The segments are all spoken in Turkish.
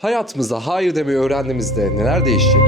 Hayatımızda hayır demeyi öğrendiğimizde neler değişecek?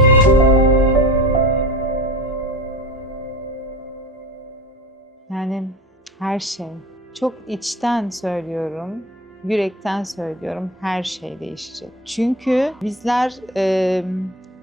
Yani her şey. Çok içten söylüyorum, yürekten söylüyorum. Her şey değişecek. Çünkü bizler e,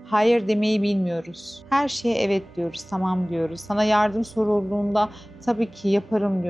hayır demeyi bilmiyoruz. Her şeye evet diyoruz, tamam diyoruz. Sana yardım sorulduğunda tabii ki yaparım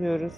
diyoruz.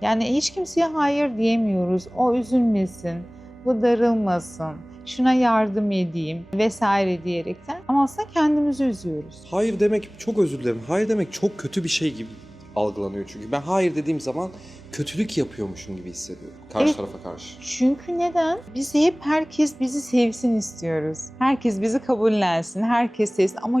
Yani hiç kimseye hayır diyemiyoruz. O üzülmesin, bu darılmasın, şuna yardım edeyim vesaire diyerekten. Ama aslında kendimizi üzüyoruz. Hayır demek çok özür dilerim. Hayır demek çok kötü bir şey gibi algılanıyor çünkü. Ben hayır dediğim zaman kötülük yapıyormuşum gibi hissediyorum karşı Evet. tarafa karşı. Çünkü neden? Biz hep herkes bizi sevsin istiyoruz. Herkes bizi kabullensin, herkes sevsin. Ama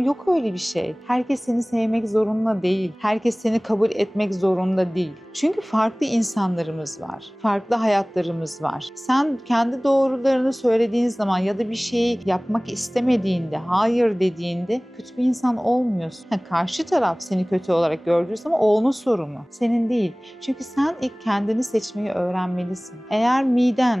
yok öyle bir şey. Herkes seni sevmek zorunda değil. Herkes seni kabul etmek zorunda değil. Çünkü farklı insanlarımız var. Farklı hayatlarımız var. Sen kendi doğrularını söylediğin zaman ya da bir şeyi yapmak istemediğinde, hayır dediğinde kötü bir insan olmuyorsun. Ha, karşı taraf seni kötü olarak gördüğü zaman o onun sorunu. Senin değil. Çünkü sen ilk kendini seçmeyi öğrenmelisin. Eğer miden,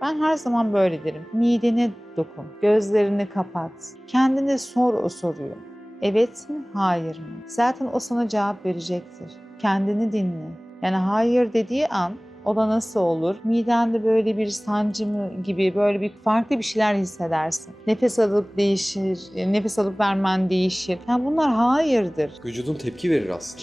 ben her zaman böyle derim. Midene dokun, gözlerini kapat. Kendine sor o soruyu. Evet mi, hayır mı? Zaten o sana cevap verecektir. Kendini dinle. Yani hayır dediği an o da nasıl olur? Midende böyle bir sancı mı gibi böyle bir farklı bir şeyler hissedersin. Nefes alıp değişir, nefes alıp vermen değişir. Yani bunlar hayırdır. Vücudun tepki verir aslında.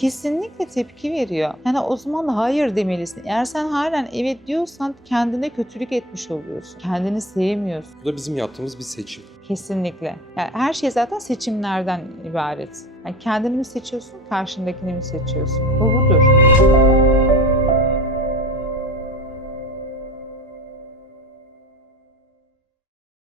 Kesinlikle tepki veriyor. Yani o zaman da hayır demelisin. Eğer sen halen evet diyorsan kendine kötülük etmiş oluyorsun. Kendini sevmiyorsun. Bu da bizim yaptığımız bir seçim. Kesinlikle. Yani her şey zaten seçimlerden ibaret. Yani kendini mi seçiyorsun, karşındakini mi seçiyorsun? Bu budur.